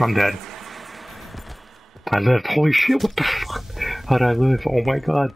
I'm dead. I lived. Holy shit, what the fuck? How'd I live? Oh my god.